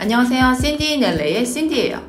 안녕하세요. Cindy in LA의 신디예요.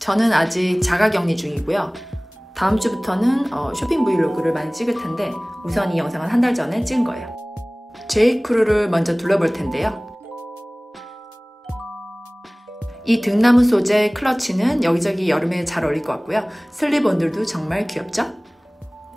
저는 아직 자가격리 중이고요. 다음 주부터는 어, 쇼핑 vlog를 많이 찍을 텐데 우선 이 영상은 한 달 전에 찍은 거예요. 제이크루를 먼저 둘러볼 텐데요. 이 등나무 소재 클러치는 여기저기 여름에 잘 어울릴 것 같고요. slip-on들도 정말 귀엽죠?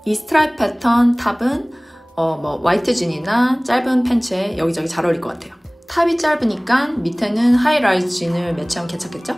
이 스트라이프 패턴 top은 어, 뭐 화이트 진이나 짧은 팬츠에 여기저기 잘 어울릴 것 같아요. top이 짧으니까 밑에는 high-rise 진을 매치하면 괜찮겠죠?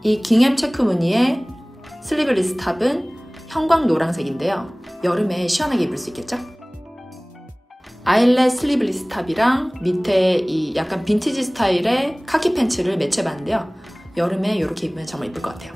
이 gingham 체크 무늬의 sleeveless top은 형광 노란색인데요. 여름에 시원하게 입을 수 있겠죠? eyelet sleeveless top이랑 밑에 이 약간 빈티지 스타일의 카키 팬츠를 매치해봤는데요. 여름에 이렇게 입으면 정말 이쁠 것 같아요.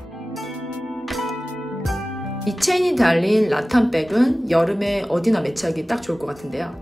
이 체인이 달린 rattan bag은 여름에 어디나 매치하기 딱 좋을 것 같은데요.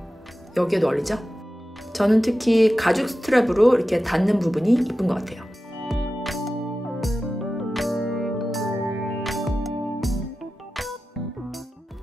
여기에도 어울리죠? 저는 특히 가죽 스트랩으로 이렇게 닿는 부분이 이쁜 것 같아요.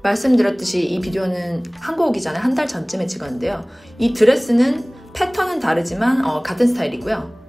말씀드렸듯이 이 비디오는 한국 오기 전에 한 달 전쯤에 찍었는데요. 이 드레스는 패턴은 다르지만 어, 같은 스타일이고요.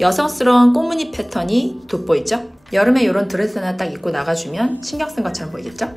여성스러운 꽃무늬 패턴이 돋보이죠? 여름에 이런 드레스 하나 딱 입고 나가주면 신경 쓴 것처럼 보이겠죠?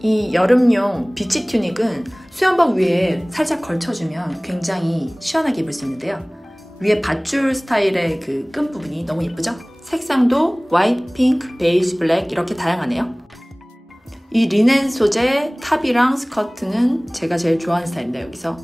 이 여름용 beach 튜닉은 수영복 위에 살짝 걸쳐주면 굉장히 시원하게 입을 수 있는데요. 위에 밧줄 스타일의 그 끈 부분이 너무 예쁘죠? 색상도 화이트, 핑크, 베이지, 블랙 이렇게 다양하네요. 이 리넨 소재 top이랑 스커트는 제가 제일 좋아하는 스타일인데 여기서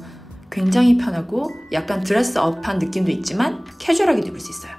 굉장히 편하고 약간 dress up한 느낌도 있지만 캐주얼하게 입을 수 있어요.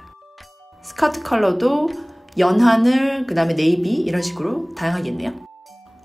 스커트 컬러도 연하늘, 그 다음에 네이비 이런 식으로 다양하게 있네요.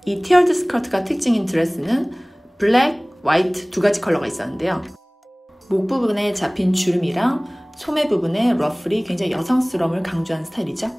이 tiered 스커트가 특징인 드레스는 블랙, 화이트 두 가지 컬러가 있었는데요. 목 부분에 잡힌 주름이랑 소매 부분에 러플이 굉장히 여성스러움을 강조하는 스타일이죠.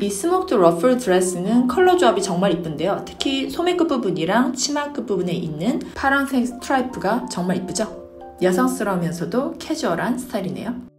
이 smocked 러플 드레스는 컬러 조합이 정말 이쁜데요. 특히 소매 끝부분이랑 치마 끝부분에 있는 파란색 스트라이프가 정말 이쁘죠? 여성스러우면서도 캐주얼한 스타일이네요.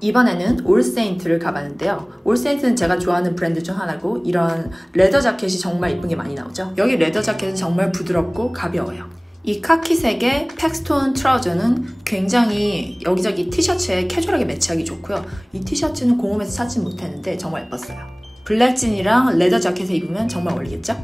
이번에는 올세인트를 가봤는데요. 올세인트는 제가 좋아하는 브랜드 중 하나고 이런 leather 자켓이 정말 이쁜 게 많이 나오죠. 여기 leather 자켓은 정말 부드럽고 가벼워요. 이 카키색의 Paxton trouser는 굉장히 여기저기 티셔츠에 캐주얼하게 매치하기 좋고요. 이 티셔츠는 공홈에서 찾지 못했는데 정말 예뻤어요. 블랙진이랑 leather 자켓에 입으면 정말 어울리겠죠?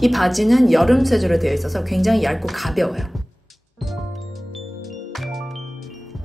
이 바지는 여름 소재로 되어 있어서 굉장히 얇고 가벼워요.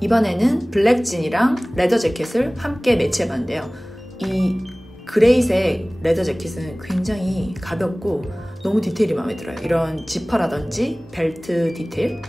이번에는 블랙 진이랑 leather 재킷을 함께 매치해봤는데요. 이 gray색 leather 재킷은 굉장히 가볍고 너무 디테일이 마음에 들어요. 이런 지퍼라든지 벨트 디테일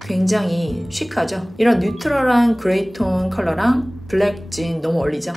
굉장히 chic하죠. 이런 neutral한 gray톤 컬러랑 블랙 진 너무 어울리죠.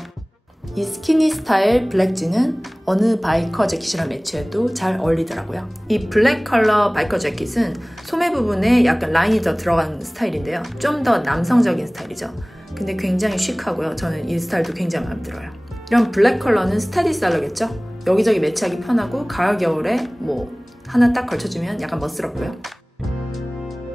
이 스키니 스타일 블랙 진은 어느 biker 재킷이랑 매치해도 잘 어울리더라고요. 이 블랙 컬러 biker 재킷은 소매 부분에 약간 라인이 더 들어간 스타일인데요. 좀 더 남성적인 스타일이죠. 근데 굉장히 시크하고요. 저는 이 스타일도 굉장히 마음에 들어요. 이런 블랙 컬러는 스테디셀러겠죠? 여기저기 매치하기 편하고 가을 겨울에 뭐 하나 딱 걸쳐주면 약간 멋스럽고요.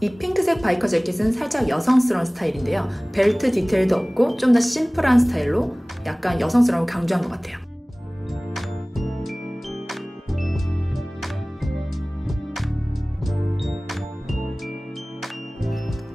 이 핑크색 biker 재킷은 살짝 여성스러운 스타일인데요. 벨트 디테일도 없고 좀 더 심플한 스타일로 약간 여성스러움을 강조한 것 같아요.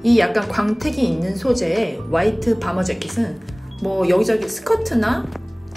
이 약간 광택이 있는 소재의 화이트 bomber 재킷은 뭐 여기저기 스커트나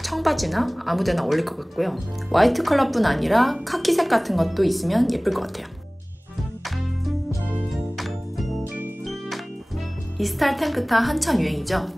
청바지나 아무데나 어울릴 것 같고요. 화이트 컬러뿐 아니라 카키색 같은 것도 있으면 예쁠 것 같아요. 이 스타일 탱크탑 한참 유행이죠.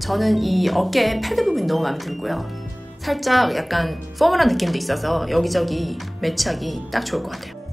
저는 이 어깨 패드 부분이 너무 마음에 들고요. 살짝 약간 formal한 느낌도 있어서 여기저기 매치하기 딱 좋을 것 같아요.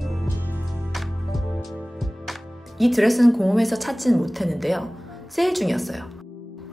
이 드레스는 공홈에서 찾지는 못했는데요. 세일 중이었어요.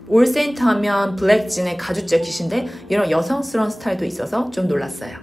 AllSaints 하면 블랙 진에 가죽 재킷인데 이런 여성스러운 스타일도 있어서 좀 놀랐어요.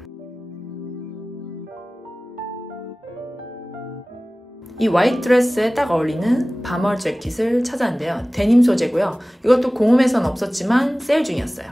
이 화이트 드레스에 딱 어울리는 bomber 재킷을 찾았는데요. 데님 소재고요. 이것도 공홈에선 없었지만 세일 중이었어요.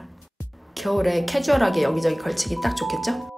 겨울에 캐주얼하게 여기저기 걸치기 딱 좋겠죠?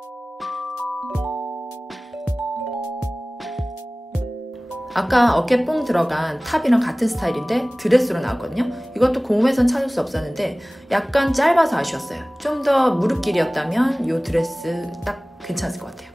아까 어깨 뽕 들어간 top이랑 같은 스타일인데 드레스로 나왔거든요. 이것도 공홈에선 찾을 수 없었는데 약간 짧아서 아쉬웠어요. 좀 더 무릎 길이였다면 이 드레스 딱 괜찮을 것 같아요.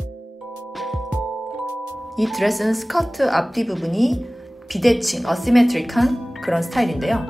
이 드레스는 스커트 앞뒤 부분이 비대칭, asymmetric한 그런 스타일인데요.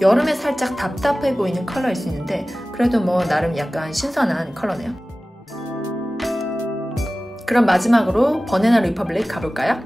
여름에 살짝 답답해 보이는 컬러일 수 있는데 그래도 뭐 나름 약간 신선한 컬러네요. 그럼 마지막으로 Banana Republic 가볼까요?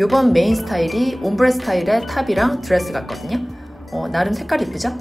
이번 메인 스타일이 ombre 스타일의 top이랑 드레스 같거든요. 어, 나름 색깔 이쁘죠?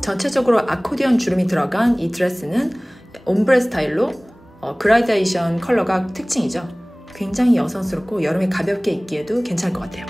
전체적으로 아코디언 주름이 들어간 이 드레스는 ombre 스타일로 어, 그라데이션 컬러가 특징이죠. 굉장히 여성스럽고 여름에 가볍게 입기에도 괜찮을 것 같아요.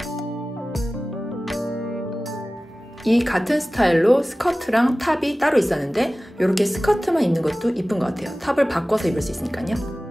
이 같은 스타일로 스커트랑 top이 따로 있었는데 이렇게 스커트만 입는 것도 이쁜 것 같아요. top을 바꿔서 입을 수 있으니까요.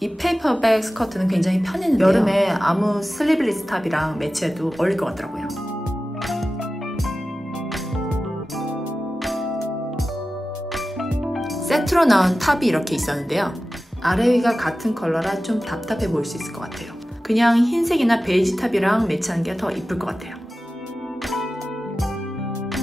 이 paper bag 스커트는 굉장히 편했는데요. 여름에 아무 sleeveless top이랑 매치해도 어울릴 것 같더라고요. 세트로 나온 top이 이렇게 있었는데요. 아래 위가 같은 컬러라 좀 답답해 보일 수 있을 것 같아요. 그냥 흰색이나 베이지 top이랑 매치하는 게 더 이쁠 것 같아요.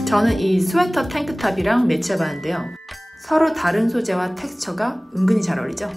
저는 이 스웨터 탱크탑이랑 매치해봤는데요. 서로 다른 소재와 텍스처가 은근히 잘 어울리죠?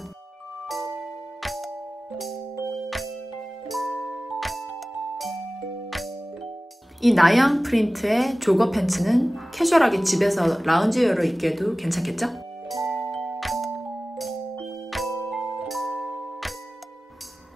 이 나염 프린트의 jogger 팬츠는 캐주얼하게 집에서 loungewear로 입기에도 괜찮겠죠?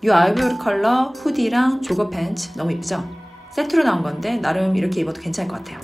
이 아이보리 컬러 후디랑 조거 팬츠 너무 이쁘죠? 세트로 나온 건데 나름 이렇게 입어도 괜찮을 것 같아요.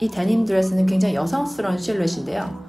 이 데님 드레스는 굉장히 여성스러운 실루엣인데요.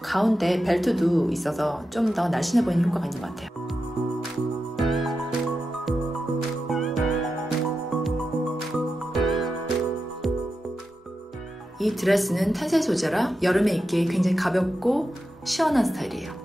가운데 벨트도 있어서 좀 더 날씬해 보이는 효과가 있는 것 같아요. 이 드레스는 텐셀 소재라 여름에 입기에 굉장히 가볍고 시원한 스타일이에요.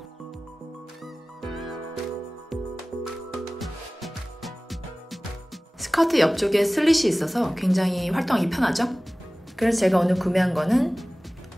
스커트 옆쪽에 슬릿이 있어서 굉장히 활동하기 편하죠? 그래서 제가 오늘 구매한 거는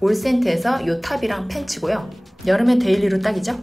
AllSaints에서 이 top이랑 팬츠고요. 여름에 daily로 딱이죠?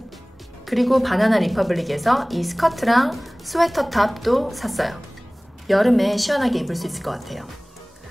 그리고 Banana Republic에서 이 스커트랑 스웨터 top도 샀어요. 여름에 시원하게 입을 수 있을 것 같아요.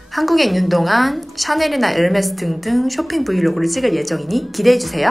한국에 있는 동안 샤넬이나 에르메스 등등 쇼핑 브이로그를 찍을 예정이니 기대해주세요.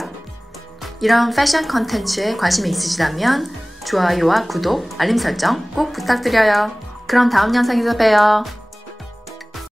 이런 패션 컨텐츠에 관심이 있으시다면 좋아요와 구독, 알림 설정 꼭 부탁드려요. 그럼 다음 영상에서 봬요.